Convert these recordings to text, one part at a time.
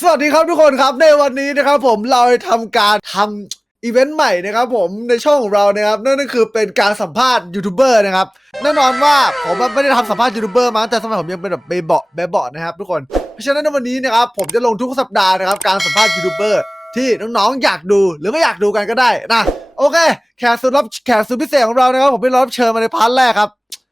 สวัสดีครับทุกคนครับในวันนี้นะครับผมเราจะทำการทำอีเวนต์ใหม่นะครับผมในช่องของเรานะครับนั่นก็คือเป็นการสัมภาษณ์ยูทูบเบอร์นะครับแน่นอนว่าผมไม่ได้ทำสัมภาษณ์ยูทูบเบอร์มาตั้งแต่สมัยผมยังเป็นแบบเบเบาะเบเบาะนะครับทุกคนเพราะฉะนั้นในวันนี้นะครับผมจะลงทุกสัปดาห์นะครับการสัมภาษณ์ยูทูบเบอร์ที่น้องๆอยากดูหรือไม่อยากดูกันก็ได้นะโอเคแขกสุดรับแขกสุดพิเศษของเรานะครับผมเป็นรับเชิญมาในพาร์ทแรกครับ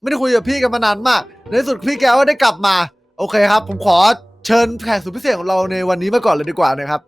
ไม่ได้คุยกับพี่กันมานานมาก ในสุดพี่แกก็ได้กลับมาโอเคครับ ผมขอ เชิญแขกสุดพิเศษของเราในวันนี้มาก่อนเลยดีกว่านะครับ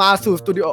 มาสู่สตูดิโอ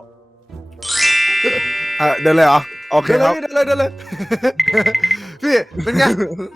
เออเดินเลยเหรอ โอเคเดินครับเลยเดินเลยเดินเลย พี่เป็นไง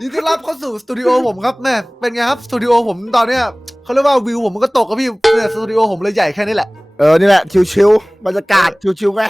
ยินดีต้อนรับเข้าสู่สตูดิโอผมครับแม่เป็นไงครับสตูดิโอผมตอนเนี้ยเขาเรียกว่าวิวผมมันก็ตกกับพี่เนี่ยสตูดิโอผมเลยใหญ่แค่นี้แหละเออ นี่แหละ ชิวๆบรรยากาศ ชิวๆไง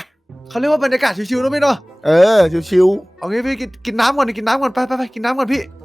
เขาเรียกว่าบรรยากาศชิวๆนะพี่เนาะเออ ชิวเอางี้พี่กินกินน้ำก่อนดิกินน้ำก่อนไปไปไปกินน้ำก่อนพี่ๆ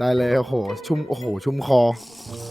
ได้เลยโอ้โหชุ่มโอ้โหชุ่มคอ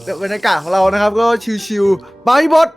เดี๋ยวบรรยากาศของเรานะครับ ก็ชิวๆมาพี่บด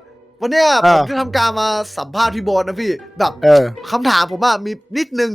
วันเนี้ยผอ่ามจะทำการมาสัมภาษณ์พี่บดนะพี่แบบเออ คำถามผมอะมีนิดนึง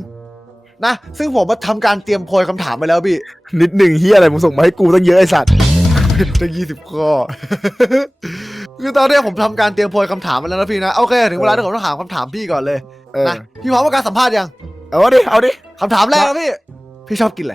นะ ซึ่งผมมาทำการเตรียมโพยคำถามไปแล้วพี่ นิดหนึ่งเฮียอะไรมึงส่งมาให้กูตั้งเยอะไอสัตว์ ตั้งยี่สิบข้อ คือตอนเนี้ยผมทำการเตรียมโพยคำถามไปแล้วนะพี่นะโอเคถึงเวลาที่ผมต้องถามคำถามพี่ก่อนเลยเออนะพี่พร้อมกับการสัมภาษณ์ยังเอาดิเอาดิคำถามแรกนะพี่ พี่ชอบกินอะไร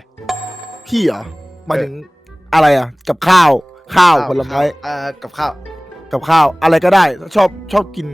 พี่เหรอ หมายถึงอะไรอะ กับข้าวข้าวผลไม้เอ่อกับข้าว กับข้าวอะไรก็ได้ ชอบชอบกิน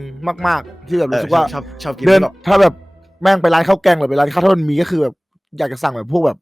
มาก ๆ ที่แบบรู้สึกว่าเออชอบชอบชอบกินเดินแบบถ้าแบบแม่งไปร้านข้าวแกงหรือไปร้านข้าวทอดมันมีก็คือแบบอยากจะสั่งแบบพวกแบบ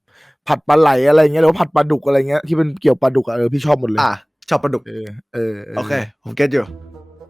ผัดปลาไหลอะไรเงี้ยหรือว่าผัดปลาดุกอะไรเงี้ยที่เป็นเกี่ยวปลาดุกอะเออพี่ชอบหมดเลยอะชอบปลาดุกเออเออโอเค ผมเก็ตอยู่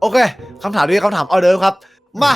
โอเคคำถามนี้คำถามเอาเดิมครับ มา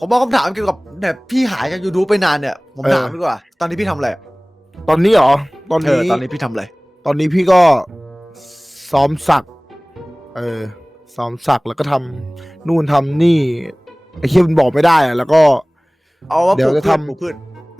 ผมเอาคำถามเกี่ยวกับเนี่ยพี่หายจากยูทูบไปนานเนี่ย ผมถามดีกว่า ตอนนี้พี่ทำอะไร ตอนนี้เหรอ ตอนเออนี้ตอนนี้พี่ทำอะไร ตอนนี้พี่ก็ซ้อมสัก เออ ซ้อมสักแล้วก็ทำนู่นทำนี่ไอ้เคียมันบอกไม่ได้อะแล้วก็ เอาว่าเดี๋ยวปลูกจะพืชทำ ปลูกพืช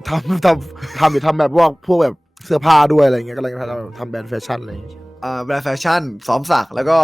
ทำทำทำอยู่ทำแบบพวกพวกแบบเสื้อผ้าด้วยอะไรเงี้ยกำลังจะทำทำแบรนด์แฟชั่นอะไรอย่างเงี้ยอ่าแบรนด์แฟชั่นซ้อมสักแล้วก็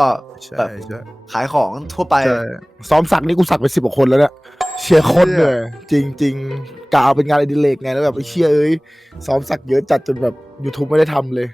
ใช่แบบใช่ขายของทั่วไป ใช่ซ้อมสักนี่กูสักไปสิบกว่าคนแล้วเนี่ย เชียร์คนเลยจริงจริงๆกะเอาเป็นงานอดิเรกไงแล้วแบบไอ้เชียเอ้ยซ้อมสักเยอะจัดจนแบบ YouTube ไม่ได้ทำเลย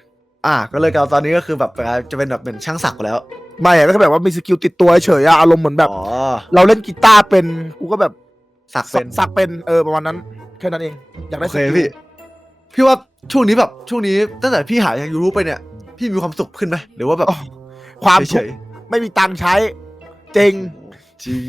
อ่าก็เลยกลายตอนนี้ก็คือแบบจะเป็นแบบเป็นช่างสักไปแล้ว ไม่อะก็แค่แบบว่ามีสกิลติดตัวเฉยๆอะอารมณ์เหมือนแบบ อ๋อเราเล่นกีตาร์เป็นกูก็แบบสักเป็นสักเป็นเออประมาณนั้นแค่นั้นเองอยากโอได้เคสกิลพี่ พี่ว่าช่วงนี้แบบช่วงนี้ตั้งแต่พี่หายจากยูทูบไปเนี่ย พี่มีความสุขขึ้นไหมหรือว่าแบบอ๋อความเฉทุกยข์ไม่มีตังค์ใช้จริงๆจริง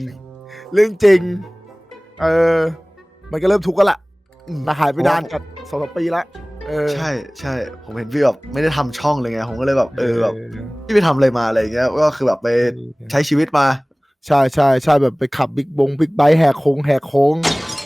เรื่องจริง เออ มันก็เริ่มทุกข์กันละอืมนะหายไปนานกันสองสามปีละเออ ใช่ใช่ผมเห็นพี่แบบไม่ได้ทำช่องเลยไงผมก็เลยแบบเออแบบพี่ไปทำอะไรมาอะไรอย่างเงี้ยก็คือแบบไปใช้ชีวิตมา ใช่ใช่ใช่แบบไปขับบิ๊กบงบิ๊กไบค์แหกโค้งแหกโค้ง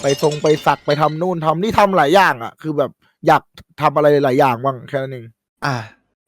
ไปทรงไปสักไปทำนู่นทำนี่ทำหลายอย่างอะ คือแบบอยากทำอะไรหลายอย่างบ้างแค่นั้นเองอ่า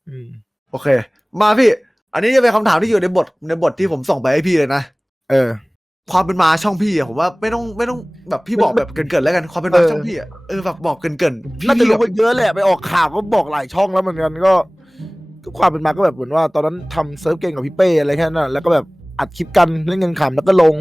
อืม โอเค มาพี่ อันนี้จะเป็นคำถามที่อยู่ในบทในบทที่ผมส่งไปให้พี่เลยนะ เออ ความเป็นมาช่องพี่อะผมว่าไม่ต้องไม่ต้องแบบพี่บอกไม่แบบเกินๆแล้วกันความเป็นมาเออช่องพี่อะเออแบบบอกเกินๆพี่น่าจะรู้แบบกันเยอะแหละไปออกข่าวก็บอกหลายช่องแล้วเหมือนกันก็ก็ความเป็นมาก็แบบเหมือนว่า ตอนนั้นทำเซิร์ฟเกมกับพี่เป้อะไรแค่นั้นนะแล้วก็แบบอัดคลิปกันเล่นกันขำแล้วก็ลง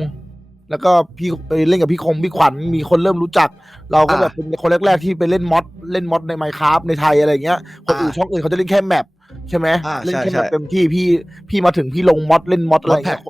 แล้วก็พี่ไปเล่นกับพี่คมพี่ขวัญมีคนเริ่มรู้จัก เราก็แบบเป็นคนแรกๆที่ไปเล่นมอดเล่นมอดในไมค์คราฟในไทยอะไรเงี้ยคนอื่นช่องอื่นเขาจะเล่นแค่แมปใช่ไหมอ่าเล่นใช่แค่แมใช่ปเต็มที่พี่พี่มาถึงพี่ลงมอดเล่นมอดอะไรเงี้ย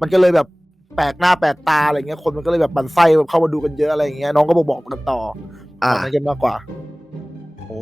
มันก็เลยแบบ แปลกหน้าแปลกตาอะไรเงี้ยคนมันก็เลยแบบบันไส้แบบเข้ามาดูกันเยอะอะไรเงี้ยน้องก็บอกบอกกันต่ออ่าประมาณนั้นกันมากกว่า โอ้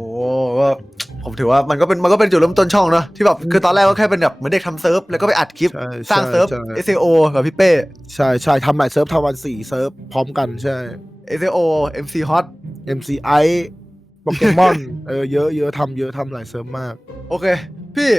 ก็ผมถือว่ามันก็เป็นมันก็เป็นจุดเริ่มต้นช่องเนอะที่แบบคือตอนแรกก็แค่เป็นแบบเหมือนเด็กทำเซิร์ฟแล้วก็ไปอัดคลิป ใช่สร้างใช่เซิร์ฟใช่ SEO กับพี่เป้ ใช่ใช่ทำหลายเซิร์ฟทำวันสี่เซิร์ฟพร้อมกันใช่ SEO MC Hot MCI โปเกมอน เออเยอะเยอะทำเยอะทำหลายเซิร์ฟมาก โอเค พี่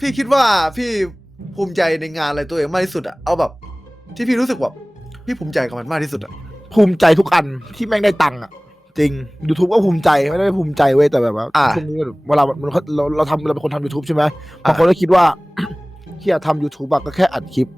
พี่คิดว่าพี่ภูมิใจในงานอะไรตัวเองมากที่สุดอะเอาแบบ ที่พี่รู้สึกแบบพี่ภูมิใจกับมันมากที่สุดอะภูมิใจทุกอันที่แม่งได้ตังค์อะจริง YouTube ก็ภูมิใจไม่ได้ภูมิใจเว้ยแต่แบบว่าอ่าช่วงนี้แบบเวลามันเราเราทำเราเป็นคนทำ YouTube ใช่ไหมอ่าบางคนก็คิดว่า ที่จะทำ YouTube อะก็แค่อัดคลิป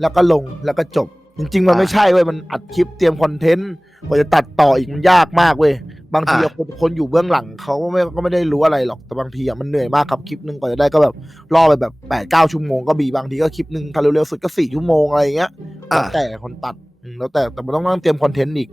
แล้วก็ลงแล้วก็จบ จริง ๆ มันไม่ใช่เว้ยมันอัดคลิปเตรียมคอนเทนต์กว่าจะตัดต่ออีกมันยากมากเว้ยบางทีอะคนคนอยู่เบื้องหลังเขาก็ไม่ก็ไม่ได้รู้อะไรหรอกแต่บางทีอะมันเหนื่อยมากครับคลิปหนึ่งกว่าจะได้ก็แบบล่อไปแบบแปดเก้าชั่วโมงก็มีบางทีก็คลิปหนึ่งถ้าเร็วๆสุดก็สี่ชั่วโมงอะไรอย่างเงี้ยอ่าแล้วแต่คนตัดอืมแล้วแต่แต่มันต้องนั่งเตรียมคอนเทนต์อีก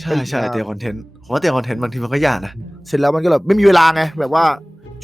ใช่ใช่อ่าเตรียมคอนเทนต์ผมว่าเตรียมคอนเทนต์บางทีมันก็ยากนะเสร็จแล้วมันก็แบบไม่มีเวลาไงแบบว่า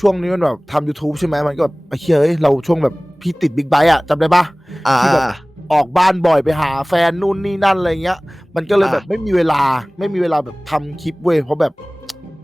ช่วงนี้มันแบบทำ YouTube ใช่ไหมมันก็แบบไอ้เหี้ยเอ้ยเราช่วงแบบพี่ติดบิ๊กไบค์อะจำได้ปะอ่าที่แบบ อ่าออกบ้านบ่อยไปหาแฟนนู่นนี่นั่นอะไรเงี้ย มันก็เลยอะแบบไม่มีเวลา ไม่มีเวลาแบบทำคลิปเว้ยเพราะแบบ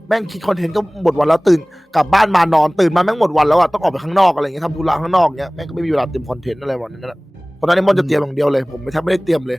แม่งคิดคอนเทนต์ก็หมดวันแล้วตื่นกลับบ้านมานอนตื่นมาแม่งหมดวันแล้วอะต้องออกไปข้างนอกอะไรเงี้ยทำธุระข้างนอกเงี้ยแม่งก็ไม่มีเวลาเตรียมคอนเทนต์อะไรวันนั้นนะเพราะตอนนี้มอนจะเตรียมอย่างเดียวเลยผมไม่แทบไม่ได้เตรียมเลย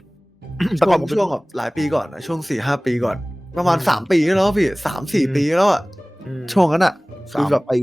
แต่ช่วก่อนงผมเป็นช่วงแบบหลายปีก่อนนะช่วงสี่ห้าปีก่อน ประมาณอืมสามปีแล้วพี่สามสี่อืมปีแล้วอะอืมช่วงนั้นอะสาคืมอแบบปี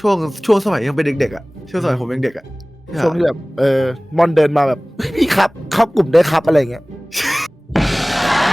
ช่วงช่วงสมัยยังเป็นเด็กๆอะช่วงสมัยผมยังเด็กอะช่วงที่แบบเออมอนเดินมาแบบเฮ้ยพี่ครับ เข้ากลุ่มได้ครับอะไรเงี้ย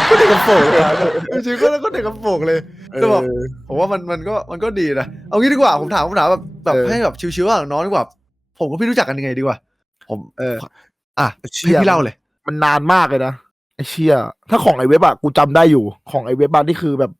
ก็เด็กกระโปรงเลยจริงๆก็ก็เด็กกระโปรงเลยแต่แบบเออผมว่ามันมันก็มันก็ดีนะเอางี้ดีกว่าผมถามผมถามแบบแบบเออให้แบบชิวๆอะน้องดีกว่า ผมกับพี่รู้จักกันยังไงดีกว่า ผมเอออะเชี่ให้ยพี่เล่าเลย มันนานมากเลยนะไอเชี่ยถ้าของไอเว็บอะกูจำได้อยู่ของไอเว็บอะนี่คือแบบ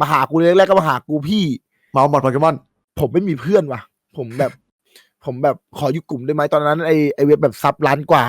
มาหากูแรกๆก็มาหากูพี่เมาส์บอดโปเกมอน ผมไม่มีเพื่อนว่ะ ผมแบบ ผมแบบขออยู่กลุ่มได้ไหมตอนนั้นไอไอเว็บแบบซับล้านกว่า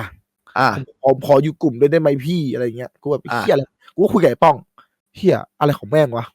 อะผมขออยู่กลุ่มด้วยได้ไหมพี่อะไรเงี้ยกูแบบอะเฮียอะไรกูก็คุยกับไอ้ป้องเฮียอะไรของแม่งวะ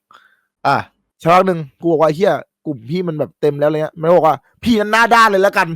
อะสักพักหนึ่งกูบอกว่าเฮียกลุ่มพี่มันแบบเต็มแล้วอะไรเงี้ยมันบอกว่า พี่นั้นหน้าด้านเลยแล้วกัน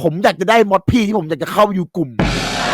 ผมอยากจะได้มอดพี่ที่ผมอยากจะเข้าอยู่กลุ่ม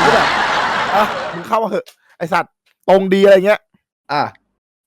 ก็แบบอะมึงเข้ามาเหอะไอสัตว์ตรงดีอะไรเงี้ย อะ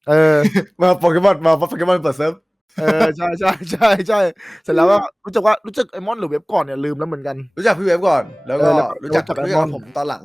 เออมาโปเกมอนมาโปเกมอนเปิดเซิร์ฟ เออ ใช่ ใช่ ใช่ ใช่ เสร็จแล้วก็รู้จักว่า รู้จักไอมอนหรือเว็บก่อนเนี่ยลืมแล้วเหมือนกัน รู้จักพี่เวฟก่อน แล้วก็เออแล้วก็รู้จักรู้จักรู้จักไอมอน กับผมตอนหลัง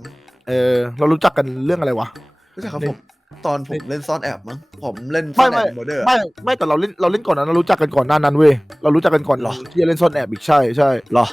เออ เรารู้จักกันเรื่องอะไรวะ รู้จักกับในผมตอนผมเล่นซ่อนแอบมั้ง ผมเล่นไม่ซ่อนแอไม่บโมเดอร์ ไม่ไม่แต่เราเล่นเราเล่นก่อนนั้นเรารู้จักกันก่อนหน้านั้นเว้ยเรารู้จักกันก่อนหรอ ที่จะเล่นซ่อนแอบอีกใช่ใช่เหรอ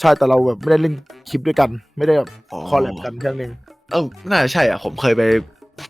ใช่แต่เราแบบไม่ได้เล่นคลิปด้วยกัน ไม่ได้แบบคอลแลบกันแค่นั้นเองเออน่าจะใช่อะ ผมเคยไป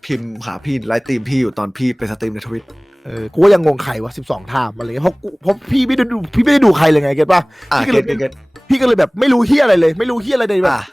พิมพ์หาพี่ไลฟ์ตีมพี่อยู่ตอนพี่ไปสตรีมในทวิต เออกูก็ยังงงไข่วะสิบสองทามอะไรเงี้ยเพราะกูเพราะพี่ไม่ได้ดูพี่ไม่ได้ดูใครเลยไงเก็ตป่ะอะพี่ก็เก็เลตยเก็ตพี่ก็เลยแบบไม่รู้เฮียอะไรเลย ไม่รู้เฮียอะไรเลยแบบอะ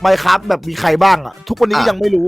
ไมครับแบบมีใครบ้างอะทุกวันนี้อะ ยังไม่รู้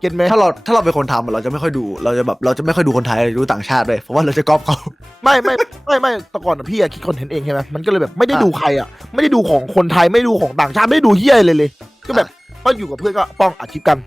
เก็ตไหมถ้าเราถ้าเราเป็นคนทำอะเราจะไม่ค่อยดู เราจะแบบเราจะไม่ค่อยดูคนไทยเราจะดูต่างชาติเลยเพราะว่าเราจะก๊อปเขา ไม่ไม่ไม่ไม่แต่ก่อนอะพี่อะคิดคอนเทนต์เองใช่ไหมมันก็เลยแบบไม่ได้อะดูใครอะไม่ได้ดูของคนไทยไม่ได้ดูของต่างชาติไม่ได้ดูเฮียอะไรเลยเลย ก็แบบก็อยู่กับเพื่อนก็ป้องอัดคลิปกัน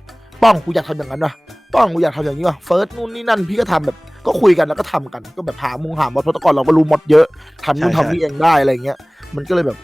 ป้องกูอยากทำอย่างนั้นว่ะป้องกูอยากทำอย่างนี้ว่ะเฟิร์สนู่นนี่นั่นพี่ก็ทำแบบ ก็คุยกันแล้วก็ทำกันก็แบบหามุงหามอดเพราะแต่ก่อนเราก็รู้มอดเยอะทำนู่นทำนี่เองได้อะไรเงี้ย มันก็เลยแบบ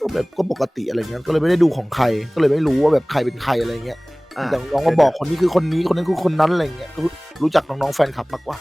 ก็แบบก็ปกติอะไรเงี้ยก็เลยไม่ได้ดูของใครก็เลยไม่รู้ว่าแบบใครเป็นใครอะไรเงี้ยอะแต่น้องก็บอกคนนี้คือคนนี้คนนั้นคือคนนั้นอะไรเงี้ยก็รู้จักน้องๆแฟนคลับมากกว่า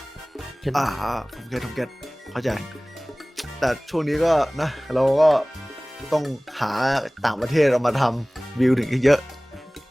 เห็นไหมอ่าอ่าผมเก็ตผมเก็ตเข้าใจ แต่ช่วงนี้ก็นะ เราก็ต้องหาต่างประเทศเรามาทำวิวถึงอีกเยอะ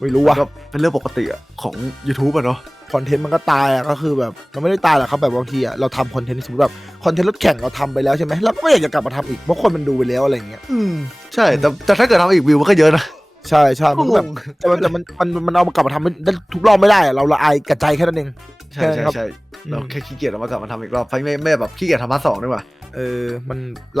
ไม่รู้มันว่ะก็เป็นเรื่องปกติอะของ YouTube อะเนาะ คอนเทนต์มันก็ตายอะก็คือแบบมันไม่ได้ตายหรอกครับแบบบางทีอะเราทำคอนเทนต์สมมติแบบคอนเทนต์รถแข่งเราทำไปแล้วใช่ไหมเราก็ไม่อยากจะกลับมาทำอีกเพราะคนมันดูไปแล้วอะไรอย่างเงี้ยอืมใช่แต่แต่ถ้าเกิดทำอีกวิวมันก็เยอะนะใช่ใช่มันก็งแบบงแต่มันแต่มันมันมันเอามากลับมาทำได้ทุกรอบไม่ได้อะเราละอายกระใจแค่นั้นเอง ใช่ใช่ใช่ครับใช่อืมเราแค่ขี้เกียจเอามากลับมาทำอีกรอบไม่ไม่ไม่แบบขี้เกียจทำพาร์ทสองด้วยว่ะเออมันล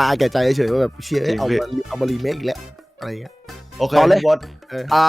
ะอายแก่ใจเฉยๆว่าแบบเชียร์จริงเอาพี่มาเอามารีเมคอีกแล้วอะไรอย่างเงี้ยโอเคต่อเลยพี่บอสเอออ่า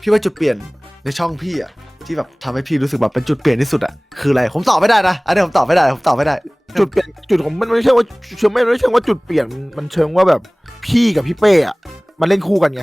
พี่ว่าจุดเปลี่ยน ในช่องพี่อะที่แบบทำให้พี่รู้สึกแบบเป็นจุดเปลี่ยนที่สุดอะคืออะไรผมตอบไม่ได้นะอันนี้ผมตอบไม่ได้ผมตอบไม่ได้ จุดเปลี่ยนจุดของมันไม่ใช่ว่าเชิงไม่ไม่ใช่ว่าจุดเปลี่ยนมันเชิงว่าแบบพี่กับพี่เป้อะมันเล่นคู่กันไง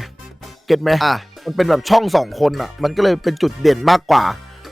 เก็ตไหมอะมันเป็นแบบช่องสองคนอะ มันก็เลยเป็นจุดเด่นมากกว่า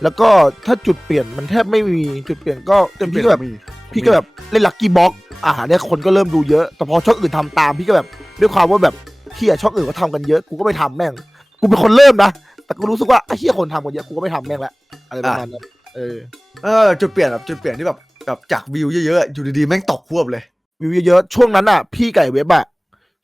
แล้วก็ถ้าจุดเปลี่ยนมันแทบไม่มีจุดเปลี่ยนก็เต็มที่ก็แบบมีพี่ก็แบบเล่นลักกี้บ็อกอ่าเนี่ยคนก็เริ่มดูเยอะ แต่พอช่องอื่นทำตามพี่ก็แบบด้วยความว่าแบบเฮียช่องอื่นก็ทำกันเยอะกูก็ไม่ทำแม่งกูเป็นคนเริ่มนะ แต่กูรู้สึกว่าไอ้เฮียคนทำกันเยอะกูก็ไม่ทำแม่งละอะไรประมาณนั้นเออเออจุดเปลี่ยนแบบจุดเปลี่ยนที่แบบแบบจากวิวเยอะๆอะอยู่ดีๆแม่งตกควบเลย วิวเยอะๆช่วงนั้นอะ พี่ไก่เว็บอะ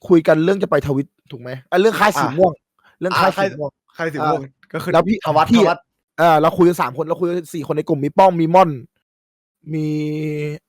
คุยกันเรื่องจะไปทวิตถูกไหมอะเรื่องค่ายสีอะม่วง เรื่องค่ายอะค่ายสีม่วงใครสิม่วงก็คือแล้วพี่ทวัตพี่ทวัตอ่าเราคุยกันสามคนเราคุยกันสี่คนในกลุ่มมีป้องมีม่อน มี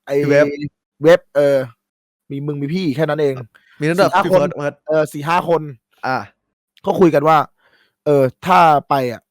ไอเว็บเว็บเออ มีมึงมีพี่แค่นั้นเอง มีนั่นแบบสี่ห้าพี่คนเฟิร์สเฟิร์สเออสี่ห้าคน อะก็คุยกันว่า เออ ถ้าไปอะ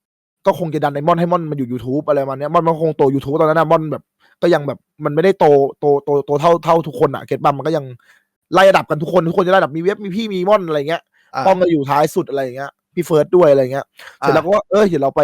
ก็คงจะดันไอมอนให้มอนมาอยู่ YouTube อะไรประมาณเนี้ยมอนมันคงโต YouTube ตอนนั้นนะมอนแบบ ก็ยังแบบมันไม่ได้โตโตโตโตเท่าเท่าทุกคนอะเก็ตบัมมันก็ยังไล่ระดับกันทุกคนทุกคนจะไล่ระดับมีเว็บมีพี่มีมอนอะไรเงี้ยอะป้องก็อยู่ท้ายสุดอะไรอย่างเงี้ยพี่เฟิร์สด้วยอะไรเงี้ยเสร็จแล้วก็ว่าเออเดี๋ยวเราไป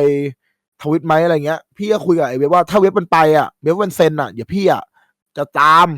ทวิตไหมอะไรเงี้ย พี่ก็คุยกับไอ้เว็บว่าถ้าเว็บมันไปอะเว็บมันเซ็นอะเดี๋ยวพี่อะจะตาม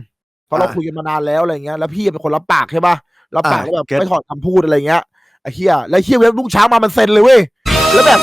เพราะเราอ่าคุยกันมานานแล้วอะไรเงี้ยแล้วพี่เป็นคนรับปากใช่ป่ะรับปากอ่าแล้วแบบเก็ตไม่ถอดคำพูดอะไรเงี้ย ไอ้เฮียแล้วไอ้เฮียเว็บรุ่งเช้ามามันเซ็นเลยเว้ยแล้วแบบ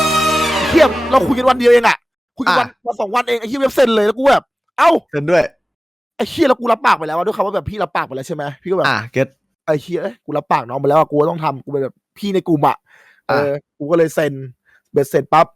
เฮียเราคุยกันวันเดียวเองอะคุยกันวันวันสองวันเองไอ้เฮียเว็บเซ็นเลยแล้วกูแบบเอ้าเซ็นด้วยไอ้เฮียแล้วกูรับปากไปแล้วอะด้วยคำว่าแบบพี่รับปากไปแล้วใช่ไหมพี่ก็แบบอะเก็ตไอ้เฮียเอ้ยกูรับปากน้องไปแล้วอะกูก็ต้องทำกูเป็นแบบพี่ในกลุ่มอะเออกูก็เลยเซ็นบ็ดเสร็จปั๊บ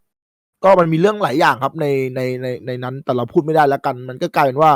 ก็มันมีเรื่องหลายอย่างครับในในในในนั้นแต่เราพูดไม่ได้แล้วกัน มันก็กลายเป็นว่า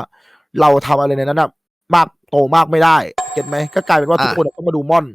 เราทำอะไรในนั้นอะมากโตมากไม่ได้ เก็ตไหมก็กลายเป็นว่าอะทุกคนอะต้องมาดูม่อน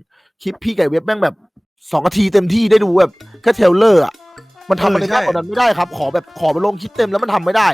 คลิปพี่ไก่เว็บแม่งแบบ สองนาทีเต็มที่ได้ดูแบบแค่เทรลเลอร์อะมันทำอะไรเออใช่มากกว่านั้นไม่ได้ครับ ขอแบบขอไปลงคลิปเต็มแล้วมันทำไม่ได้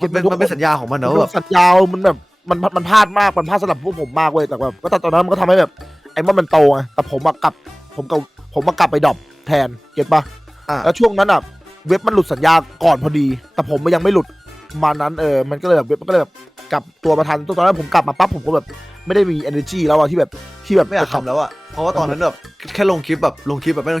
มันเป็นทุกมันเป็นสัญญาของมันมันเนอะเป็แบบนสัญญามันแบบมันมันมันพลาดมากมันพลาดสำหรับพวกผมมากเว้ยแต่แบบก็ตอนนั้นมันก็ทำให้แบบไอ้มันมันโตไงแต่ผมมากลับผมกับผมมากลับไปดรอปแทนเก็ตปะ อะแล้วช่วงนั้นอะเว็บมันหลุดสัญญาก่อนพอดี แต่ผมมันยังไม่หลุดประมาณนั้นเออมันก็เลยแบบเว็บมันก็เลยแบบ กลับตัวมาทันตอนนั้นผมกลับมาปั๊บผมก็แบบไม่ได้มี energy แล้วอะที่แบบที่แบบไม่อยากทำแล้วอะเพราะว่าตอนนั้นแบบแค่ลงคลิปแบบลงคลิปแบบไม่ต้อ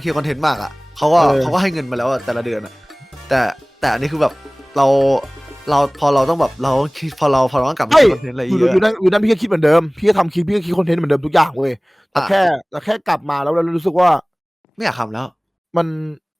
งเคลียร์คอนเทนต์มากอะเขาก็เออเขาก็ให้เงินมาแล้วอะแต่ละเดือนอะแต่แต่อันนี้คือแบบเราเราพอเราต้องแบบเราคิดพอเราพอเราต้องกลับมาใช่คอนเทนต์อะไรอยู่เยอะอยู่นั่นอยู่นั่นพี่ก็คิดเหมือนเดิมพี่ก็ทำคลิปพี่ก็คิดคอนเทนต์เหมือนเดิมทุกอย่างเว้ยแต่อะแค่แต่แค่กลับมาแล้วเรารู้สึกว่า ไม่อยากทำแล้ว มัน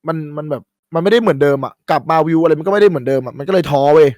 มันมันแบบมันไม่ได้เหมือนเดิมอะกลับมาวิวอะไรมันก็ไม่ได้เหมือนเดิมอะมันก็เลยท้อเว้ย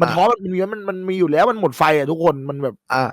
มันอะท้อมันมีมันมันมีอยู่แล้วมันหมดไฟอะทุกคนมันแบบอ่า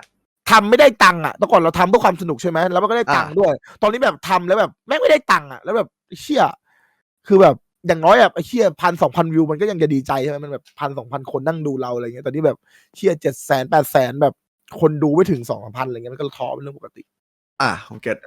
ทำไม่ได้ตังค์อะแต่ก่อนเราทำเพื่อความสนุกใช่ไหมแล้วมันก็ได้ตังค์อะด้วย ตอนนี้แบบทำแล้วแบบแม่งไม่ได้ตังค์อะแล้วแบบไอ้เชี่ยคือแบบอย่างน้อยแบบไอ้เชี่ยพันสองพันวิวมันก็ยังจะดีใจใช่ไหมมันแบบพันสองพันคนนั่งดูเราอะไรเงี้ยแต่นี่แบบเชี่ยเจ็ดแสนแปดแสนแบบคนดูไม่ถึงสองพันอะไรเงี้ยมันก็ท้อเป็นเรื่องปกติ อ่าผมเก็ต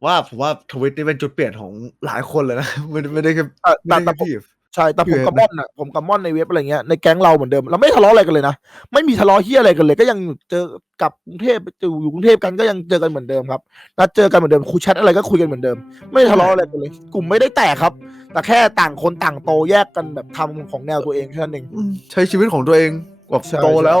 ว่าผมว่าทวิตนี่เป็นจุดเปลี่ยนของหลายคนเลยนะไม่ได้ไม่ได้แค่แต่ไม่แต่ได้แต่แค่ผมพี่ ใช่แต่ผมพี่กับเห็นไหมม่อนอะผมกับม่อนในเว็บอะไรเงี้ยในแก๊งเราเหมือนเดิมเราไม่ทะเลาะอะไรกันเลยนะไม่มีทะเลาะเฮียอะไรกันเลย ก็ยังเจอกลับกรุงเทพอยู่อยู่กรุงเทพกันก็ยังเจอกันเหมือนเดิมครับนัดเจอกันเหมือนเดิมคุยแชทอะไรก็คุยกันเหมือนเดิม ไม่ทะเลาะอะไรกันเลย กลุ่มไม่ได้แตกครับ แต่แค่ต่างคนต่างโตแยกกันแบบทำของแนวตัวเองแค่นั้นเองอืมใช้ชีวิตของตัวเองแบบใช่โตแล้ว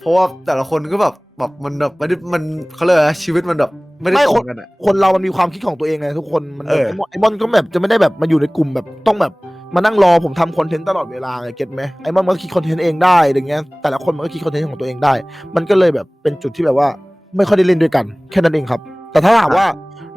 เพราะว่าแต่ละคนก็แบบแบบมันแบบไม่ได้มันเขาเรียกอะไรนะชีวิตมันแบบไม่ได้ตรงกันอะคนเรามันมีความคิดของตัวเองไงทุกคนมันเออไอ้มอนไอ้มอนก็แบบจะไม่ได้แบบมาอยู่ในกลุ่มแบบต้องแบบ มานั่งรอผมทำคอนเทนต์ตลอดเวลาไงเก็ตไหมไอ้มอนมันก็คิดคอนเทนต์เองได้อย่างเงี้ยแต่ละคนมันก็คิดคอนเทนต์ของตัวเองได้ มันก็เลยแบบเป็นจุดที่แบบว่าไม่ค่อยได้เล่นด้วยกัน แค่นั้นเองครับ แต่ถ้าถามว่า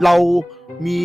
เรามี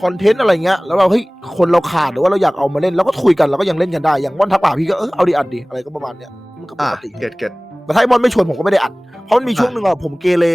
คอนเทนต์อะไรเงี้ยแล้วเราเฮ้ยคนเราขาดหรือว่าเราอยากเอามาเล่นเราก็คุยกันเราก็ยังเล่นกันได้อย่างม่อนทักป่าพี่ก็เออเอาดิอัดดิอะไรก็ประมาณเนี้ยมันก็ปอ่ากติเก็ตเก็ตแต่ถ้าไอ้มอนไม่ชวนผมก็ไม่ได้อัด เพราะมันมีช่วงหนึ่งอะผมเกเร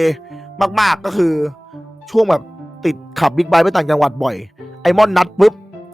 มาก ๆก็คือช่วงแบบติดขับบิ๊กไบค์ไปต่างจังหวัดบ่อยไอ้มอนนัดปุ๊บ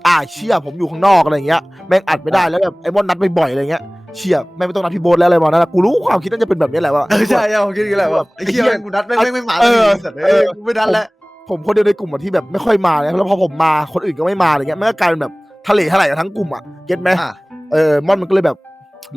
อ่าเชี่ยผมอยู่ข้างนอกอะไรเงี้ยแม่งอัดไม่ได้แล้วแบบไอ้มอนนัดไปบ่อยอะไรเงี้ยเชี่ยแม่งไม่ต้องนัดพี่โบ๊ทแล้วอะไรประมาณนั้นอะกูรู้ความคิดน่าจะเป็นแบบนี้แหละว่า เออใช่ใช่ผมคิดอย่างนี้แหละแบบไอ้เหี้ยไอ้เหี้ยแม่งกูนัดไม่ไม่ไม่มาเออสักทีสัตว์เอ้ยกูไม่นัดแล้วผมคนเดียวในกลุ่มอะที่แบบไม่ค่อยมาเลยแล้วพอผมมาคนอื่นก็ไม่มาอะไรเงี้ยมันก็กลายเป็นแบบทะเลทลายกันทั้งกลุ่มอะเก็ตไหมอะ เออมอนมันก็เลยแบบ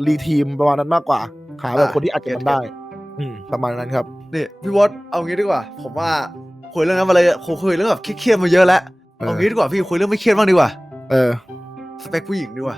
รีทีมประมาณนั้นมากกว่าหาแบบอะคนที่อัดกับมันเก็ต ได้ อืมประมาณนั้นครับ นี่พี่วอตเอางี้ดีกว่า ผมว่าคุยเรื่องนั้นมาเลยคุยคุยเรื่องแบบเครียดๆมาเยอะแล้วเออเอางี้ดีกว่าพี่คุยเรื่องไม่เครียดบ้างดีกว่า เออ สเปคผู้หญิงดีกว่า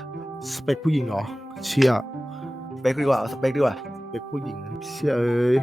สเปคผู้หญิงเหรอเชี่ยสเปคดีกว่าเอาสเปคดีกว่าเด็กผู้หญิงเชี่ยเอ้ย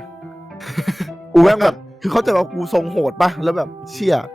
กูแม่งแบบคือเขาใจะว่ากูทรงโหดปะแล้วแบบเชี่ยอะ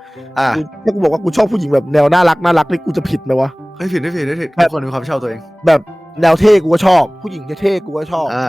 กูถ้ากูบอกว่ากูชอบผู้หญิงแบบแนวน่ารักน่ารักนี่กูจะผิดไหมวะไม่ผิดไม่ผิดไม่ผิดแบบทุกคนมีความชอบตัวเอง แบบแนวเท่กูก็ชอบ ผู้หญิงเท่ๆกูก็ชอบ อ่า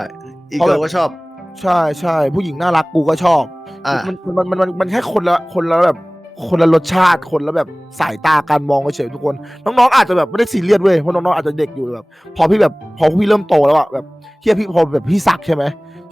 อีกเพราะเกิแบลบก็ชอบ ใช่ใช่ผู้หญิงน่ารักกูก็ชอบ อ่า มันมันมันมันมันแค่คนละคนละแบบ คนละรสชาติคนละแบบสายตาการมองเฉยๆทุกคน น้องๆอาจจะแบบไม่ได้ซีเรียสเว้ยเพราะน้องๆอาจจะเด็กอยู่แบบ พอพี่แบบพอพี่เริ่มโตแล้วอะแบบเฮียพี่พอแบบพี่สักใช่ไหม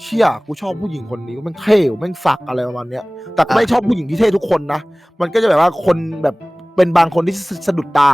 เชี่ยกูชอบผู้หญิงคนนี้แม่งเท่แม่งสักอะไรประมาณเนี้ยแต่ก็ไม่ชอบผู้หญิงที่เท่ทุกคนนะมันก็จะแบบว่าคนแบบเป็นบางคนที่สสะดุดตา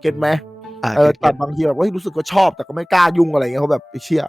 เก็ตไหมอ่าเออเก็แต่ตบางทีแบบว่าเฮ้ยรู้สึกว่าชอบแต่ก็ไม่กล้ายุ่งอะไรเงี้ยเขาแบบไอ้เชี่ย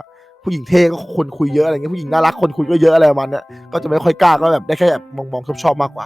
ผู้หญิงเท่ก็คนคุยเยอะอะไรเงี้ยผู้หญิงน่ารักคนคุยก็เยอะอะไรประมาณเนี้ยก็จะไม่ค่อยกล้าก็แบบได้แค่แบบมองมองชอบชอบๆมากกว่า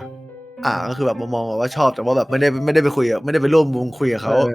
อ่าก็คือแบบมองๆว่าชอบแต่ว่าแบบไม่ได้ไม่ได้ไปคุยอะไม่ได้ไปร่วมวงคุยกับเขาเออ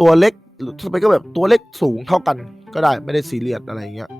ตัวเล็กหรือสเปคก็แบบตัวเล็กสูงเท่ากันก็ได้ไม่ได้ซีเรียสอะไรเงี้ย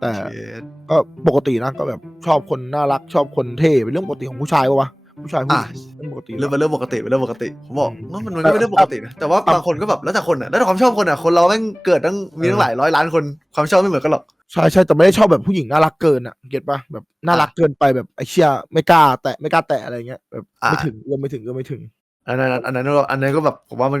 แต่เย็ดก็ปกตินะก็แบบชอบคนน่ารักชอบคนเท่เป็นเรื่องปกติของผู้ชายปะวะผู้ชายผู้หญิงเรื่องปกติ เรื่องเป็นเรื่องปกติเป็นเรื่องปกติผมบอกอืมว่ามันมันก็เป็นเรื่องปกตินะแต่ว่าบางคนก็แบบแล้วแต่คนอะแล้วแต่ความชอบคนอะคนเราแม่งเกิดตั้งมีตั้งหลายร้อยล้านคนความชอบไม่เหมือนกันหรอก ใช่ใช่แต่ไม่ได้ชอบแบบผู้หญิงน่ารักเกินอะเก็ตปะแบบน่ารักเกินไปแบบไอเชี่ยไม่กล้าแตะไม่กล้าแตะอะไรเงี้ยแบบอ่าไม่ถึงเอื้อมไม่ถึงเอื้อมไม่ถึง อันนั้นอันนั้นอันนั้นก็แบบผมว่ามัน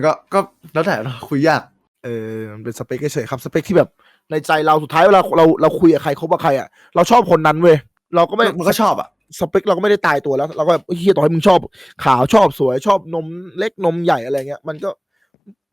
ก็ก็แล้วแต่เนอะคุยยากเออมันเป็นสเปคเฉยๆครับสเปคที่แบบในใจเราสุดท้ายเวลาเราเราคุยกับใครคบกับใครอะเราชอบคนนั้นเว้ยเราก็ไม่มันก็ชอบอะสเปคเราก็ไม่ได้ตายตัวแล้ว เราก็แบบเฮียต่อให้มึงชอบ ขาวชอบสวยชอบนมเล็กนมใหญ่อะไรเงี้ย มันก็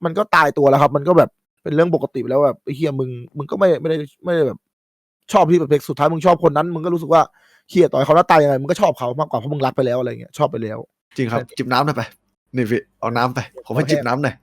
มันก็ตายตัวแล้วครับ มันก็แบบเป็นเรื่องปกติไปแล้วแบบไอ้เฮียมึงมึงก็ไม่ไม่ได้ไม่ได้แบบ ชอบที่สเปคสุดท้ายมึงชอบคนนั้นมึงก็รู้สึกว่าเฮียต่อให้เขาหน้าตายยังไงมึงก็ชอบเขามากกว่าเพราะมึงรักไปแล้วอะไรเงี้ยชอบไปแล้ว จริงครับจิบน้ำหน่อยไปนี่พี่เอาน้ำไป ผมให้จิบน้ำหน่อย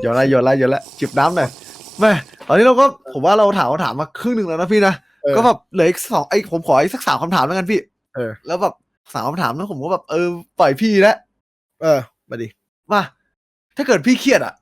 โยนละโยนละโยนละจิบน้ำหน่อยแม่ตอนนี้เราก็ผมว่าเราถามคำถามมาครึ่งหนึ่งแล้วนะพี่นะเออก็แบบเหลืออีกสองไอ้ผมขออีกสักสามคำถามแล้วกันพี่เออแล้วแบบสามคำถามแล้วผมก็แบบเออปล่อยพี่แล้วเออมาดิมาถ้าเกิดพี่เครียดอะ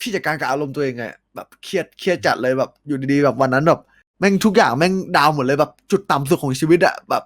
พี่จัดการกับอารมณ์ตัวเองไง แบบเครียดเครียดจัดเลยแบบอยู่ดีๆแบบวันนั้นแบบ แม่งทุกอย่างแม่งดาวน์หมดเลยแบบ จุดต่ำสุดของชีวิตอะแบบ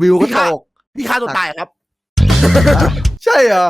วิวก็ตกพี่ฆ่าตัวตายครับ ใช่เหรอ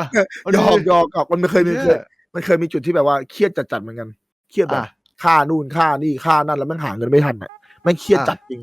หยอกหยอกหยอกมันไม่เคยมีเนี่ยเคยมันเคยมีจุดที่แบบว่าเครียดจัดๆเหมือนกัน เครียดแบบอะค่านู่นค่านี่ค่านั่นแล้วแม่งหาเงินไม่ทันอะแม่งเครียดอะจัดจริง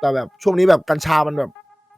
แต่แบบช่วงนี้แบบกัญชามันแบบ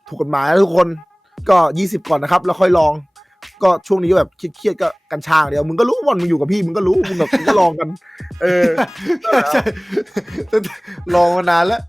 ถูกกฎหมายแล้วทุกคนก็ยี่สิบก่อนนะครับ แล้วค่อยลอง ก็ช่วงนี้แบบเครียดๆก็กัญชาอย่างเดียวมึงก็รู้วันมึงอยู่กับพี่มึงก็รู้มึงแบบมึงก็ลองกัน เออใช่ลองมานานแล้ว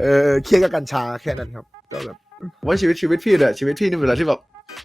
เออเครียดกับกัญชาแค่นั้นครับ ก็แบบผมว่าชีวิตชีวิตพี่เนี่ยชีวิตพี่นี่เป็นเวลาที่แบบ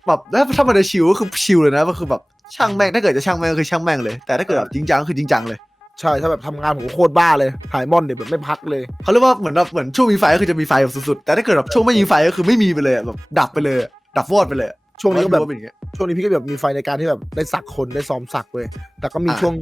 แบบแล้วถ้ามันจะชิลก็คือชิลเลยนะก็คือแบบช่างแม่งถ้าเกิดจะช่างแม่งก็คือช่างแม่งเลย แต่ถ้าเกิดแบบจริงจังก็คือจริงจังเลยใช่ถ้าแบบทำงานผมก็โคตรบ้าเลยถ่ายมอนเนี่ยแบบไม่พักเลยเขาเรียกว่าเหมือนแบบเหมือนช่วงมีไฟก็คือจะมีไฟแบบสุดๆแต่ถ้าเกิดแบบช่วงไม่มีไฟก็คือไม่มีไปเลยอะแบบดับไปเลยอะดับวอดไปเลยอะ ช่วงนี้ก็แบบผมว่าเป็นอย่างเงี้ยช่วงนี้พี่ก็แบบมีไฟในการที่แบบได้สักคนได้ซ้อมสักเว้ยแต่ก็มีอะช่วง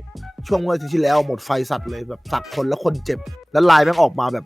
ช่วงเมื่ออาทิตย์ที่แล้วหมดไฟสัตว์เลยแบบสักคนแล้วคนเจ็บ แล้วลายแม่งออกมาแบบ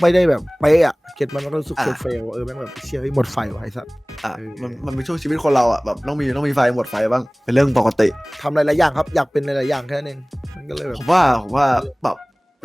ไม่ได้แบบเป๊ะอะเก็ตมันมันก็รู้สึกเฟลๆเออแม่งแบบเชียร์ให้หมดไฟว่ะไอ้สัตว์อะเออมันมันเป็นช่วงชีวิตคนเราอะแบบต้องมีต้องมีไฟหมดไฟบ้างเป็นเรื่องปกติทำหลายๆอย่างครับอยากเป็นหลายๆอย่างแค่นั้นเองมันก็เลยแบบผมว่าผมว่าแบบ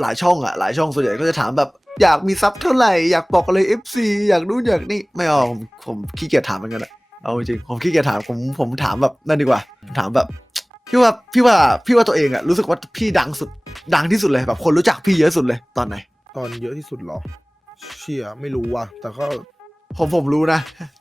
หลายช่องอะหลายช่องส่วนใหญ่ก็จะถามแบบอยากมีซับเท่าไหร่อยากบอกอะไร FC อยากนู้นอยากนี่ไม่เอาผมผมขี้เกียจถามเหมือนกันอะ เอาจริงผมขี้เกียจถามผมผมถามแบบนั่นดีกว่าผมถามแบบพี่ว่าพี่ว่าพี่ว่าตัวเองอะรู้สึกว่าพี่ดังสุดดังที่สุดเลยแบบ คนรู้จักพี่เยอะสุดเลยตอนไหน ตอนเยอะที่สุดเหรอ เชี่ยไม่รู้ว่ะ แต่ก็ผมผมรู้นะ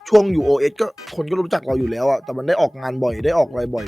ช่วงอยู่ OS ก็คนก็รู้จักเราอยู่แล้วอะแต่มันได้ออกงานบ่อยได้ออกอะไรบ่อย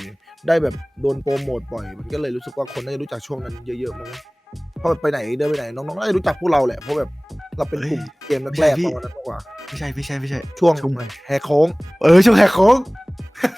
ได้แบบโดนโปรโมทบ่อย มันก็เลยรู้สึกว่าคนน่าจะรู้จักช่วงนั้นเยอะๆมั้งเพราะแบบไปไหนเดินไปไหนน้องๆน่าจะรู้จักพวกเราแหละเพราะแบบ เราเป็นกลุ่มเกมแรกๆตอนนั้นมากกว่า ไม่ใช่ไม่ใช่ไม่ใช่ช่วงช่วงแหกโค้ง เออช่วงแหกโค้ง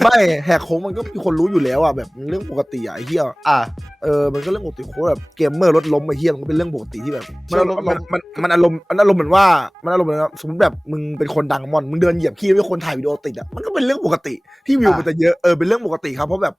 ไม่แหกโค้งมันก็มีคนรู้อยู่แล้วอะแบบมันเรื่องปกติอะไอ้เหี้ยอะเออมันก็เรื่องปกติโค้งแบบเกมเมอร์รถล้มไอ้เหี้ยมันก็เป็นเรื่องปกติที่แบบมันช่วงรถล้มันมมันมันอารมณ์มันอารมณ์เหมือนว่ามันอารมณ์เหมือนว่าสมมติแบบมึงเป็นคนดังมอนมึงเดินเหยียบขี้ไม่คนถ่ายวิดีโอติดอะมันก็เป็นเรื่องปกติที่วิวมันจะเยอะเออเป็นเรื่องปกติครับเพราะแบบ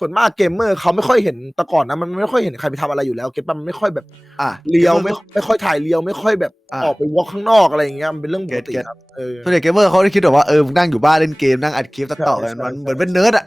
ส่วนมากเกมเมอร์เขาไม่ค่อยเห็นแต่ก่อนนะมันไม่ค่อยเห็นใครไปทำอะไรอยู่แล้วเก็ตปะมันไม่ค่อยแบบอะ เลียวไม่ไม่ค่อยถ่ายเลียวไม่ค่อยแบบอะ ออกไปวอล์กข้างนอกอะไรอย่างเงี้ยมันเป็นเรื่องปกติเก็ตครับเออ ส่วนใหญ่เกมเมอร์เขาได้คิดแบบว่าเออมึงนั่งอยู่บ้านเล่นเกมนั่งอัดคลิปตัดต่อใช่กันมันใช่ เหมือนเป็นเนิร์ดอะ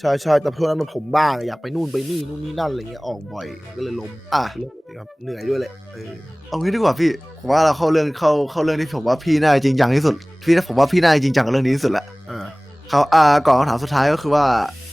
ใช่ใช่แต่เพราะนั้นมันผมบ้างอยากไปนู่นไปนี่นู่นนี่นั่นอะไรเงี้ยออกบ่อยก็เลยล้มอะเป็นเรื่องปกติครับเหนื่อยด้วยแหละเออเอางี้ดีกว่าพี่ผมว่าเราเข้าเรื่องเข้าเข้าเรื่องที่ผมว่าพี่น่าจะจริงจังที่สุดพี่ผมว่าพี่น่าจะจริงจังกับเรื่องนี้ที่สุดละ อ่า เขาอ่าก่อนคำถามสุดท้ายก็คือว่า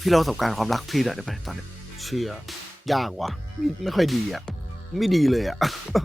พี่เล่าประสบการณ์ความรักพี่หน่อยได้ไหมตอนนี้เชียยากว่ะไม่ไม่ค่อยดีอะ ไม่ดีเลยอะ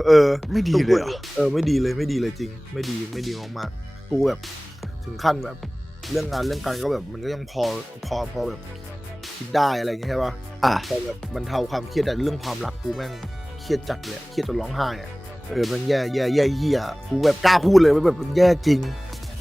เออไม่ดีเลยเหรอเออไม่ดีเลยไม่ดีเลยจริง ไม่ดีไม่ดีมากๆกูแบบถึงขั้นแบบ เรื่องงานเรื่องการก็แบบมันก็ยังพอพอพอแบบคิดได้อะไรอย่างเงี้ยใช่ปะอะแต่แบบมันเทาความเครียดแต่เรื่องความรักกูแม่งเครียดจัดเลยเครียดจนร้องไห้อะเออมันแย่แย่แย่เหี้ยกูแบบกล้าพูดเลยว่าแบบมันแย่จริง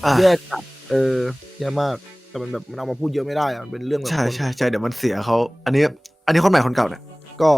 อะแย่จัดเออแย่มาก แต่มันแบบมันเอามาพูดเยอะไม่ได้อะมันเป็นเรื่องแบบใช่คนใช่ใช่เดี๋ยวมันเสียเขาอันนี้ อันนี้คนใหม่คนเก่าเนี่ยก็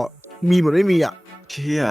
มีเหมือนไม่มีอะ เชี่ย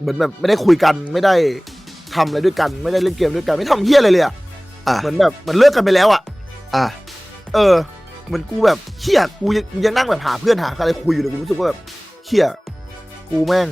เหมือนแบบไม่ได้คุยกันไม่ได้ทำอะไรด้วยกันไม่ได้เล่นเกมด้วยกันไม่ทำเฮี้ยอะไรเลยอะอะเหมือนแบบเหมือนเลิกกันไปแล้วอะ อะเออเหมือนกูแบบเฮี้ยกูยังยังนั่งแบบหาเพื่อนหาอะไรคุยอยู่เลยกูรู้สึกว่าแบบเฮี้ยกูแม่ง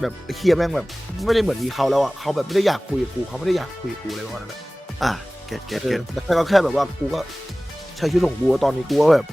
แบบเฮี้ยแม่งแบบ ไม่ได้เหมือนมีเขาแล้วอะเขาแบบไม่ได้อยากคุยกับกูเขาไม่ได้อยากคุยกับกูอะไรประมาณนั้นอะอะเก็ตเก็ตเอเก็อตแต่แค่ก็แค่แบบว่ากูก็ ใช้ชีวิตของกูอะตอนนี้กูว่าแบบ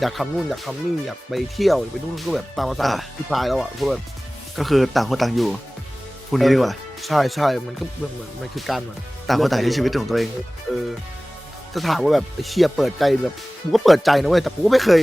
อยากทำนู่นอยากทำนี่อยากไปเที่ยวอยากไปนู่นก็แบบตามภาษาที่พายแล้วอะกูแบบก็คือต่างคนต่างอยู่พูดนี้ดีกว่า ใช่ใช่มันก็เหมือนเหมือนมันคือการเหมือนต่างคนต่างใช้ชีวิตของตัวเอง เออจะถามว่าแบบไอ้เชียเปิดใจแบบกูก็เปิดใจนะเว้ยแต่กูก็ไม่เคย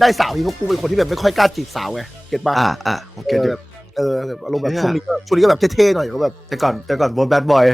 ได้สาวที่เพราะกูเป็นคนที่แบบไม่ค่อยกล้าจีบสาวไงเก็ตปะอะอะผมเก็ตเอออยู่แบบเออแบบอารมณ์แบบเชี่ยช่วงนี้ก็ช่วงนี้ก็แบบเท่ๆหน่อยก็แบบแต่ก่อนแต่ก่อนโบนแบดบอย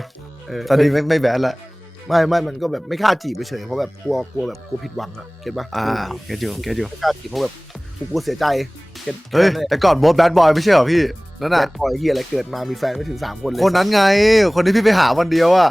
เออตอนนี้ไม่ไม่แบดละ ไม่ไม่มันก็แบบไม่กล้าจีบเฉยๆเพราะแบบกลัวกลัวแบบกลัวผิดหวังอะเก็ตปะอ่าเก็ตอยู่เก็ตอยู่ไม่กล้าจีบเพราะแบบกูกลัวเสียใจเก็ตเฮ้ยแค่นั้นแหละแต่ก่อนโบนแบดบอยไม่ใช่เหรอพี่นั่นแบน่ะดบอยเฮียอะไรเกิดมามีแฟนไม่ถึงสามคนเลยคนนั้นไง คนที่พี่ไปหาวันเดียวอะ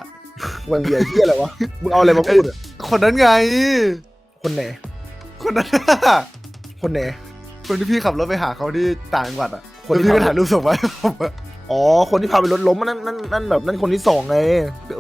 วันเดียวเฮียอะไรวะมึงเอาอะไรมาพูดอะคนนั้นไง คนไหนคนนั้นน่ะคนไหนคนที่พี่ขับรถไปหาเขาที่ต่างจังหวัดอะคนที่แล้วพี่ก็ถ่ายรูปส่งมาให้ผมอะอ๋อ คนที่พาไปรถล้มนั่นนั่นนั่นแบบนั่นคนที่สองไง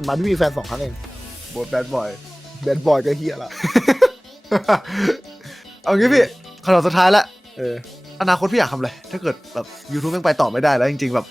มาพี่มีแฟนสองครั้งเองโบนแบดบอยแบดบอยก็เฮียละ เอางี้พี่คำถามสุดท้ายละเออ อนาคตพี่อยากทำอะไร ถ้าเกิดแบบ YouTube แม่งไปต่อไม่ได้แล้วจริงๆแบบ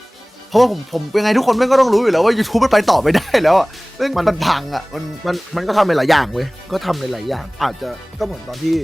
เพราะว่าผมผมยังไงทุกคนแม่งก็ต้องรู้อยู่แล้วว่า YouTube มันไปต่อไม่ได้แล้วอะแม่งมัน มันพังอะมันมันมันก็ทำในหลายอย่างเว้ย ก็ทำในหลายอย่าง อาจจะก็เหมือนตอนที่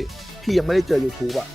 พี่ยังไม่ได้เจอ YouTube อะ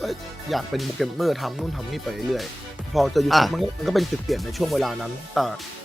ก็อยากเป็นโปรแกรมเมอร์ทำนู่นทำนี่ไปเรื่อยๆพอเจอ YouTube อะมันก็มันก็เป็นจุดเปลี่ยนในช่วงเวลานั้น แต่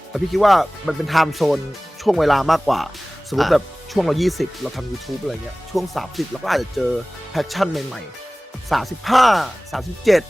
แต่พี่คิดว่ามันเป็นไทม์โซนช่วงเวลามากกว่า สมมติแบบช่วงเรา 20 เราทำ YouTube อะไรเงี้ย ช่วง 30 เราก็อาจจะเจอแพชชั่นใหม่ๆ 35 37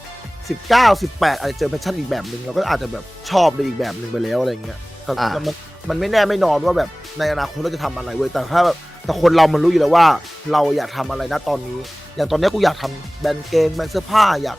19 18 อาจจะเจอแพชชั่นอีกแบบหนึ่งเราก็อาจจะแบบชอบในอีกแบบหนึ่งไปแล้วอะไรเงี้ยแต่อะมันมันไม่แน่ไม่นอนว่าแบบในอนาคตเราจะทำอะไรเว้ยแต่ถ้าแบบแต่คนเรามันรู้อยู่แล้วว่า เราอยากทำอะไรนะตอนนี้ อย่างตอนนี้กูอยากทำแบรนด์เกงแบรนด์เสื้อผ้าอยาก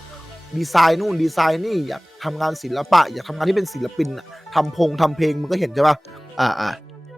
ดีไซน์นู่นดีไซน์นี่อยากทำงานศิลปะ อยากทำงานที่เป็นศิลปินอะทำพงทำเพลงมึงก็เห็นใช่ปะอ่าอ่า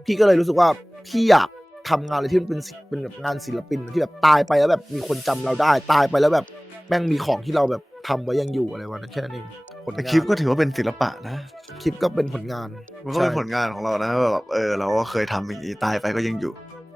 พี่ก็เลยรู้สึกว่า พี่อยากทำงานอะไรที่มันเป็นศิเป็นแบบงานศิลปินที่แบบตายไปแล้วแบบมีคนจำเราได้ ตายไปแล้วแบบแม่งมีของที่เราแบบทำไว้ยังอยู่อะไรวะนั้นแค่นั้นเองผลแต่งานคลิปก็ถือว่าเป็นศิลปะนะ คลิปก็เป็นผลงานมันก็เป็นใช่ผลงานของเรานะแบบเออเราก็เคยทำอย่างนี้ตายไปก็ยังอยู่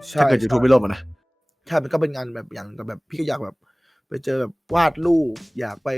ใช่ถ้าเกิด YouTube ไม่ล่มอะนะ ใช่มันก็เป็นงานแบบอย่างแต่แบบพี่ก็อยากแบบ ไปเจอแบบวาดรูป อยากไป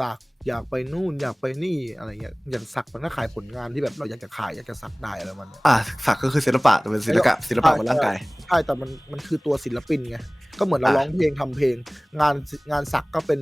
สัก อยากไปนู่นอยากไปนี่อะไรเงี้ยอยากสักมันก็ขายผลงานที่แบบเราอยากจะขายอยากจะสักได้อะไรมันอ่าสักก็คือศิลปะแต่เป็นศิลปะศิลปะบนร่างกายใช่แต่มันมันคือตัวศิลปินไงก็เหมือนเราอะร้องเพลงทำเพลง งานงานสักก็เป็น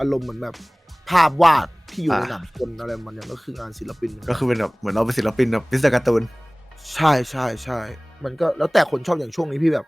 อารมณ์เหมือนแบบภาพวาดที่อยู่ในหนังคนอะไรมันเนี่ยก็คืองานศิลปิน ก็คือเป็นแบบเหมือนเราเป็นศิลปินแบบพิซการ์ตูนใช่ใช่ใช่มันก็แล้วแต่คนชอบอย่างช่วงนี้พี่แบบ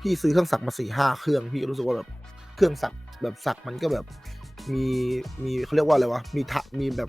พี่ซื้อเครื่องสักมาสี่ห้าเครื่องพี่ก็รู้สึกว่าแบบเครื่องสักแบบสักมันก็แบบ มีมีเขาเรียกว่าอะไรวะมีทะมีแบบ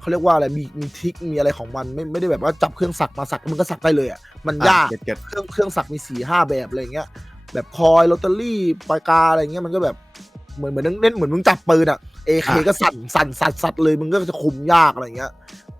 เขาเรียกว่าอะไรมีมีทริคมีอะไรของมันไม่ไม่ได้แบบว่าจับเครื่องสักมาสักมันก็สักได้เลยอะมันยากเก็ตเก็ต เครื่องเครื่องสักมีสี่ห้าแบบอะไรเงี้ย แบบคอยลอตเตอรี่ปากกาอะไรเงี้ยมันก็แบบเหมือนเหมือนเล่นเหมือนมึงจับปืนอะเอเคก็สั่นสั่นสั่นสั่นเลยมึงก็จะคุมยากอะไรเงี้ย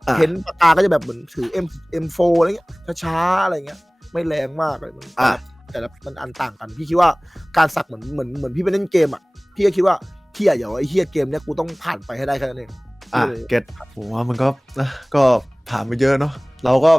อะเพ้นปากกาก็จะแบบเหมือนถือ M M4 อะไรเงี้ยช้าๆอะไรเงี้ย ไม่แรงมากอะไรมัน อะ แต่ละมันอันต่างกัน พี่คิดว่าการสักเหมือนเหมือนเหมือนพี่ไปเล่นเกมอะพี่ก็คิดว่า เฮียอย่าว่าไอ้เฮียเกมเนี้ยกูต้องผ่านไปให้ได้แค่นั้นเองอะเลยเก็ตผมว่ามันก็นะก็ผ่านมาเยอะเนาะเราก็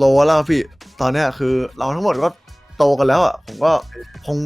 โตๆแล้วพี่ ตอนเนี้ยคือเราทั้งหมดก็โตกันแล้วอะผมก็คง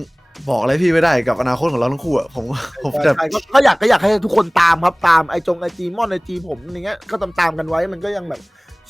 บอกอะไรพี่ไม่ได้กับอนาคตของเราทั้งคู่อะผมผมจะใช่ก็ก็อยากก็อยากให้ทุกคนตามครับตามไอจงไอจีมอนไอจีผมอย่างเงี้ยก็ตามตามๆกันไว้มันก็ยังแบบ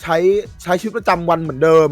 ใช้ใช้ชีวิตประจำวันเหมือนเดิม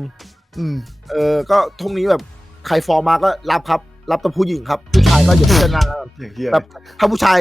อืม เออก็ทุกนี้แบบใครฟอร์มาก็รับครับ รับแต่ผู้หญิงครับ ผู้ชายก็อย่าพิจารณาอย่างเฮียแบบถ้าผู้ชาย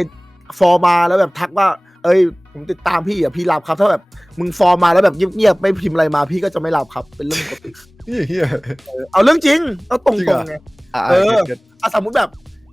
ฟอร์มาแล้วแบบทักว่า เอ้ย ผมติดตามพี่อะพี่รับครับ ถ้าแบบมึงฟอร์มาแล้วแบบเงียบๆไม่พิมพ์อะไรมาพี่ก็จะไม่รับครับ เป็นเรื่องปกตินี่เฮียเออเอาเรื่องจริงเอาตรจริงเหรงอๆไงอะเออเก็ตอะสมมติแบบ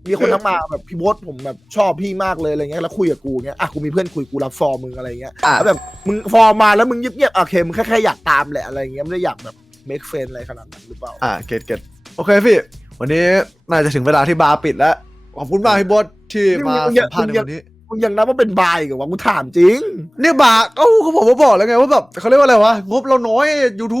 มีคนทักมาแบบพี่โบดผมแบบชอบพี่มากเลยอะไรเงี้ยแล้วคุยกับกูเงี้ยอะกูมีเพื่อนคุยกูรับฟอร์มึงอะไรเงี้ยอะแล้วแบบมึงฟอร์มาแล้วมึงเงียบๆโอเคมึงแค่แค่อยากตามแหละอะไรเงี้ยไม่ได้อยากแบบ make friend อะไรขนาดนั้นหรือเปล่าอะเก็ตเก็ตโอเคพี่ วันนี้น่าจะถึงเวลาที่บาร์ปิดแล้ว ขอบคุณมากพี่บอสที่มาสัมภาษณ์ในวันนี้มึงยังนับว่าเป็นบายกับว่ากูถามจริง เนี่ยบาร์เอ้าเขาบอกว่าบอกแล้วไงว่าแบบเขาเรียกว่าอะไรวะ งบเราน้อยยูทูบ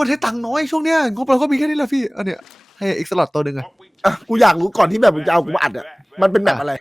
มันใช้ตังค์น้อยช่วงเนี้ยงบเราก็มีแค่นี้แหละพี่อันเนี้ยให้อีกสลัดตัวหนึ่งอะอะกูอยากรู้ก่อนที่แบบมึงจะเอากูมาอัดอะมันเป็นแบบอะไร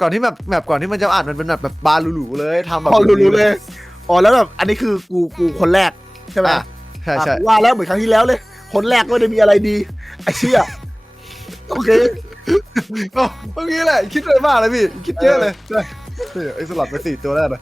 ก่อนที่แบบแบบก่อนที่มันจะอ่านมันเป็นแบบแบบบาร์หรูๆเลยทำแบบพอรู้ๆเลยอ๋อแล้วแบบอันนี้คือกูกูคนแรกใช่ไหมอะใช่ใช่อะกูว่าแล้วเหมือนครั้งที่แล้วเลย คนแรกก็ไม่ได้มีอะไรดีไอ้เชี่ย โอเคก็เมื่อกี้แหละคิดเลยมากเลยพี่ คิดเยอะเลยใช่ไอ้สลัดไปสี่ตัวแรกนะ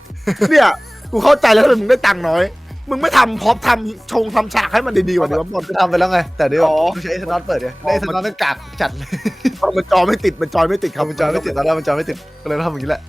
เนี่ยกูเข้าใจแล้วทำไมมึงได้ตังค์น้อย มึงไม่ทำพร็อพทำชงทำฉากให้มันดีๆกว่านี้วะบอล ก็ทำไปแล้วไง แต่เดี๋ยวอ๋อ ใช้สน็อตเปิดเนี่ยไอ้สน็อตมันกากจัดเลยมันจอไม่ติดมันจอยไม่ติดครัเขาบมันจอยไม่ติดตอนแรกมันจอยไม่ติดก็เลยทำอย่างนี้แหละ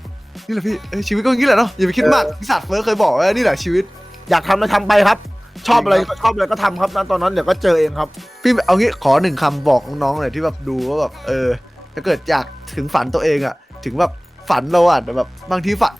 นี่แหละพี่เอ้ยชีวิตก็อย่างนี้แหละเนาะอย่าไปคิดมากพิศาจเฟิร์สเคยบอกว่านี่แหละชีวิตอยากทำอะไรทำไปครับ ชอบอะไรก็ชอบอะไรก็ทำครับนะตอนนั้นเดี๋ยวก็เจอเองครับ พี่เอางี้ขอหนึ่งคำบอกน้องๆหน่อยที่แบบดูว่าแบบเออถ้าเกิดอยากถึงฝันตัวเองอะถึงแบบฝันเราอะแต่แบบบางทีฝัน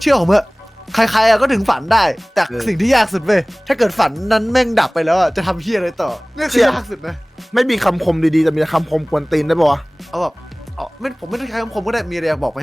เชื่อผมเถอะใครๆอะก็ถึงฝันได้ แต่เออ สิ่งที่ยากสุดเว้ยถ้าเกิดฝันนั้นแม่งดับไปแล้วอะจะทำเฮียอะไรต่อนี่คืเชี่อยยากสุดนะไม่มีคำคมดีๆแต่มีแต่คำคมกวนตีนได้ปะวะเอาแบบเอาไม่ผมไม่ต้องใช้คำคมก็ได้มีอะไรอยากบอกไหม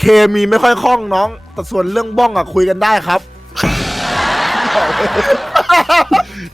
เคมีไม่ค่อยคล่องน้อง แต่ส่วนเรื่องบ้องอะคุยกันได้ครับ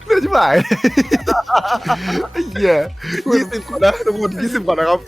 เรื่องที่หมายไอ้เหี้ยยี่สิบก่อนนะทุกคนยี่สิบก่อนนะครับ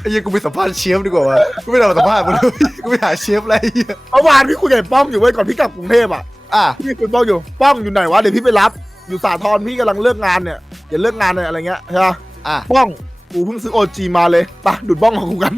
ไอ้เหี้ยกูไปสัมภาษณ์เชฟดีกว่าวะกูไม่ได้มาสัมภาษณ์มึงเลยกูไปหาเชฟอะไรไอ้เหี้ยเมื่อวานพี่คุยกับไอ้ป้องอยู่เว้ยก่อนพี่กลับกรุงเทพอะอะพี่คุยป้องอยู่ป้องอยู่ไหนวะเดี๋ยวพี่ไปรับ อยู่สาทรพี่กำลังเลิกงานเนี่ยอย่าเลิกงานเลยอะไรเงี้ยใช่ปะอะป้องกูเพิ่งซื้อโอจีมาเลยไปะดูดบ้องของกูกัน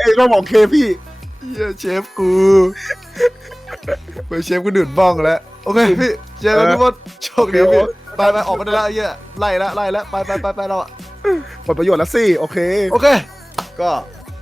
เอ้ยก็บอกเคพี่เฮียเชฟกูไปเชฟกูดื่นบ้องแล้ว โอเคพี่เจอกันทุกคนโชคดีพี่ไปไปออกมาได้แล้วไอ้เหี้ยไล่ละไล่ละไปไปไปไปเราอะผลประโยชน์แล้วสิโอเค โอเค ก็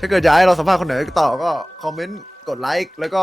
ถ้าเกิดอยากให้เราสัมภาษณ์คนไหนต่อก็คอมเมนต์กดไลค์แล้วก็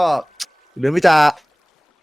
หรือไม่จะ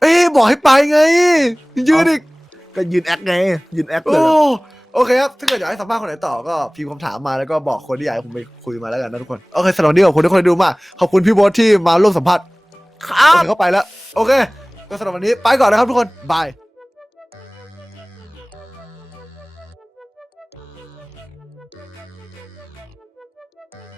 เอ้ยบอกให้ไปไงยืนอีกก็ยืนแอคไงยืนแอคเลโอ้ยโอเคครับถ้าเกิดอยากให้สัมภาษณ์คนไหนต่อก็พิมพ์คำถามมาแล้วก็บอกคนที่อยากให้ผมไปคุยมาแล้วกันนะทุกคนโอเคสำหรับวันนี้ขอบคุณทุกคนที่ดูมากขอบคุณพี่โบ๊ทที่มาร่วมสัมภาษณ์ครัโอบเคเข้าไปแล้ว โอเค ก็สำหรับวันนี้ไปก่อนนะครับทุกคนบาย